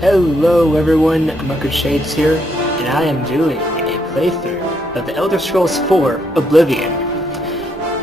Hello everyone, Monk of Shades here, and I am doing a playthrough of The Elder Scrolls 4 Oblivion.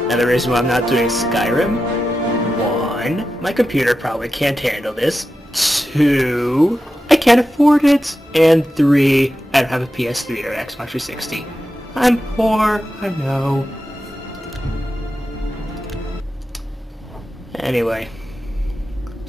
Now the reason why I'm not doing Skyrim, one, my computer probably can't handle this, two, I can't afford it, and three, I don't have a PS3 or Xbox 360. I'm poor, I know. Anyway,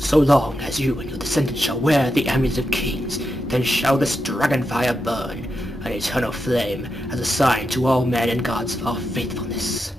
so long as you and your descendants shall wear the amulets of kings, then shall this dragon fire burn, an eternal flame, as a sign to all men and gods of our faithfulness.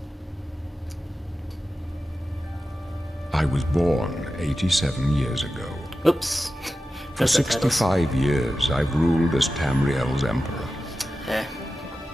I was born 87 years ago. Oops. For 65 years, I've ruled as Tamriel's emperor. Eh,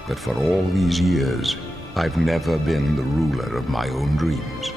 But for all these years, I've never been the ruler of my own dreams.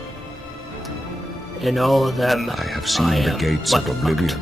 In all of them, I have seen I the gates of oblivion,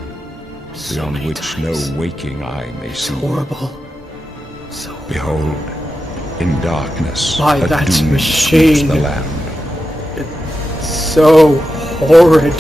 so beyond which times. no waking eye may It's see. horrible. So Behold, in darkness, By a that doom machine. the land. It's so horrid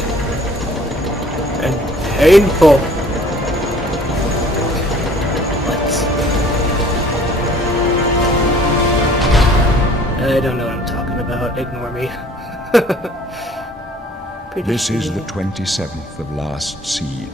and painful. I don't know what I'm talking about. Ignore me. This is the 27th of last seed,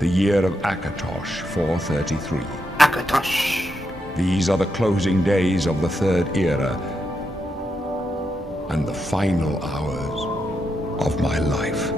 the year of Akatosh 433. Akatosh. These are the closing days of the Third Era and the final hours of my life.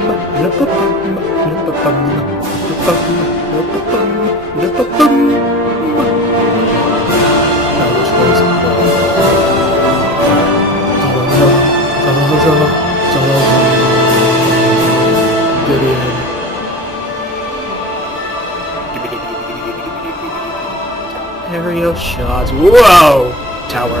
Aerial shots. Whoa! Tower.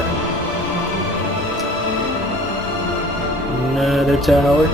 Another tower.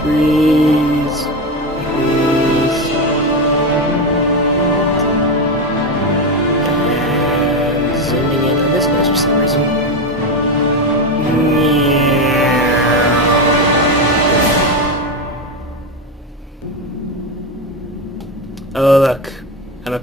Trees.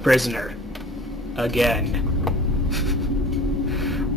Prisoner. Again.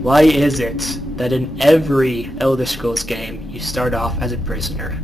Why is it that in every Elder Scrolls game you start off as a prisoner?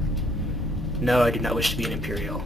No, I do not wish to be an Imperial.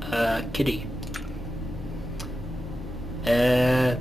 Uh, kitty. Uh...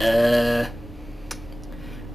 Uh...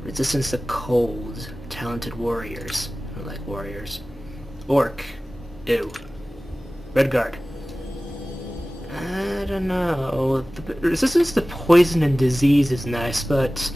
Resistance to cold. Talented warriors. I like warriors. Orc. Ew. Redguard. I don't know. The resistance to poison and disease is nice, but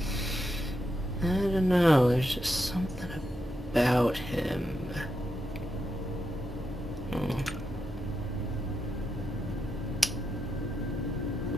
I don't know. There's just something about him. Hmm.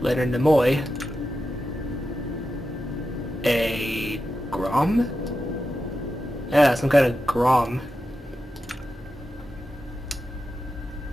Leonard Nimoy. A Grom? Yeah, some kind of Grom.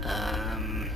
Um,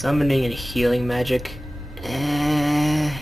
summoning and healing magic. Eh.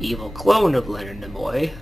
Evil clone of Leonard Nimoy.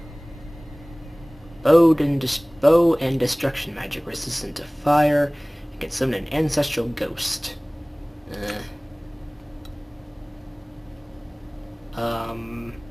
Bow and, bow and destruction magic resistant to fire. You can summon an ancestral ghost. Uh. Um...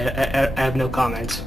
I, I, I have no comment.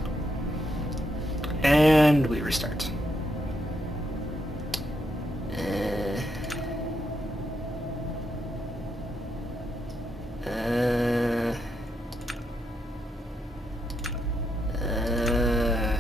And we restart. Uh, uh, uh,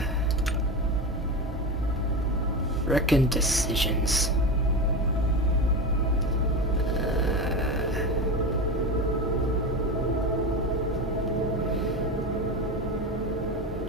decisions.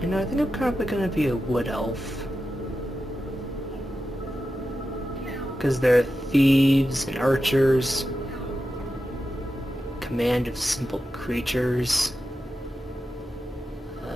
You know, I think I'm probably gonna be a wood elf. Because they're thieves and archers. Command of simple creatures. Uh,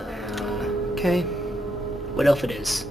okay. What elf it is?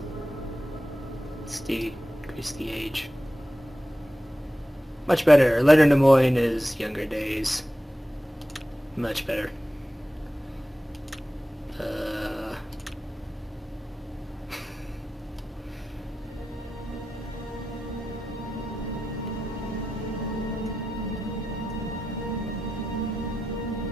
Let's decrease the age. Much better. Leonard Nimoy in his younger days. Much better.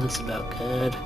That's about good.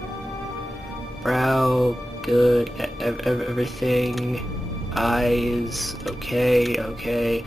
Brow, good. E- ev- ev- everything. Eyes, okay, okay.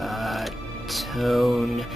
Uh, tone.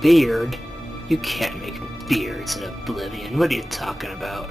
Beard? You can't make beards in Oblivion. What are you talking about?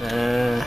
Uh...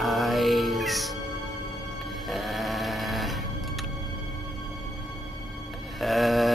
Eyes... Uh... Uh...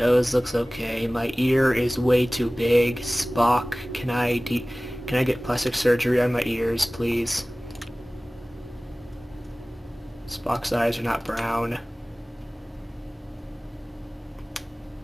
Nose looks okay. My ear is way too big. Spock, can I de can I get plastic surgery on my ears, please? Spock's eyes are not brown.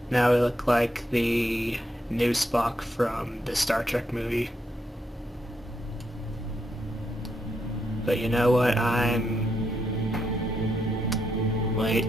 Now I look like the new Spock from the Star Trek movie. But you know what? I'm... Wait.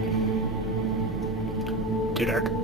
Too dark.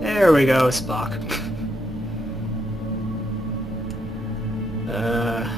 There we go, Spock. uh...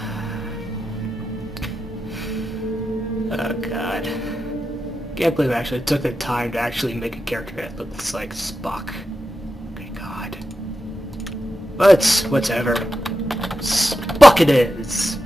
Oh god. Can't believe I actually took the time to actually make a character that looks like Spock. Good god. But, whatever. Spock it is!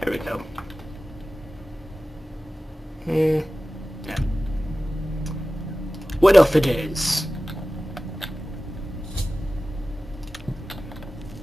There we go. Eh, yeah. What else it is?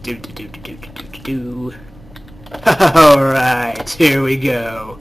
Do do do do do do do do. All right, here we go.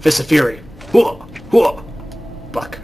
Fist of Fury. Whoa, whoa. Buck.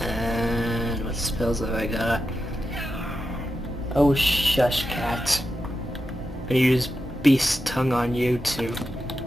And what spells have I got? Oh, shush, cat. I'm gonna use Beast Tongue on you to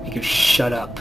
make you shut up.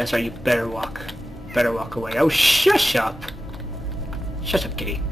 That's right, you better walk. Better walk away. Oh, shush up! Shut up, kitty.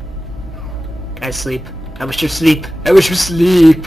Can I sleep? I wish you sleep. I wish you sleep.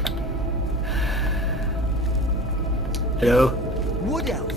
Hello? Wood elf,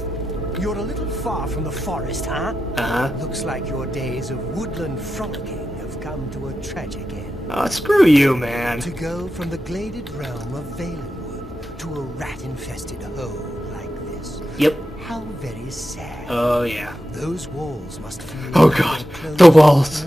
you're a little far from the forest, huh? Uh-huh. Looks like your days of woodland frolicking have come to a tragic end. Oh, screw you, man. To go from the gladed realm of Valenwood to a rat-infested hole like this. Yep. How very sad. Oh, yeah. Those walls must feel... Oh, God. The walls.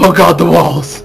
Oh, God, the walls.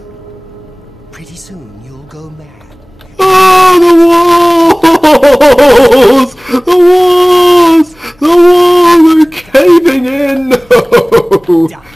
Pretty soon you'll go mad. Oh, the walls! The walls! The walls are caving in! No! Die.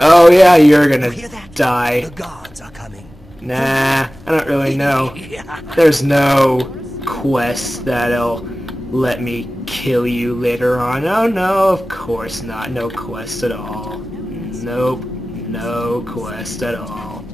Oh yeah, you're gonna Hear die. The gods are coming. Nah, I don't really know. There's no quest that'll let me kill you later on. Oh no, of course not. No quest at all. Nope. No quest at all.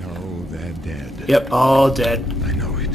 No, they're dead. Yep, all dead. I know it.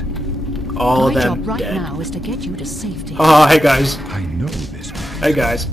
All My of them job right dead. now is to get you to safety. Oh, hey guys. I know this place. Hey guys.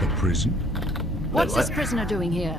The prison? What's what? this prisoner doing here?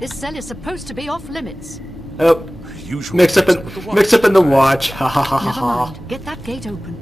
This cell is supposed to be off limits. Oh, Usual mix up in with the watch. mix up in the watch. Ha ha ha ha ha. Get that gate open.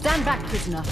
Stand back, prisoner.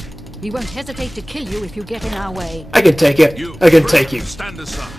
We won't hesitate to kill you if you get in our way. I can take it. You, I can take you. Stand aside.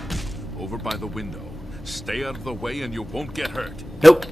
Over by the window. Stay out of the way and you won't get hurt. Nope.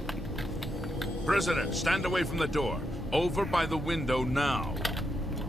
Prisoner, stand away from the door. Over by the window now.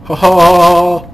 Ha ha.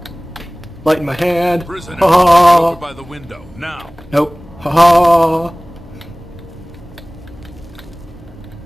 Light in my hand. Prisoner, Ha ha! over by the window now. Nope. Ha ha.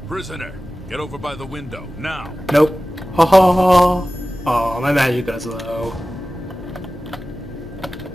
Prisoner, get over by the window now. Nope. Ha ha. Oh, my magic goes low.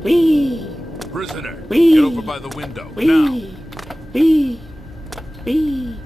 Wee. Prisoner, Whee! get over by the window now. Wee. Wee. Wee.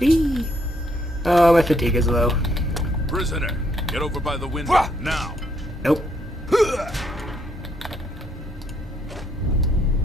Wee. Oh, my fatigue is low. Prisoner, get over by the window now. Nope.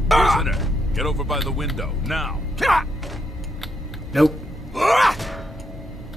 Prisoner, get over by the window, now. Nope.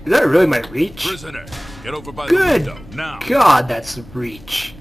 Is that really my reach? Prisoner, get over by Good the window, now. God, that's a reach.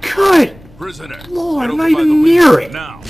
Good! Prisoner, Lord, I'm not even near it. Now.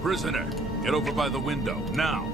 Prisoner, get over by the window, now.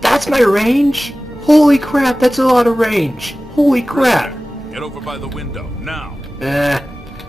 That's my range? Holy crap, that's a lot of range. Holy crap. Prisoner, get over by the window, now. Eh,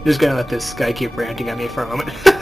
just gonna let this guy keep ranting at me for a moment.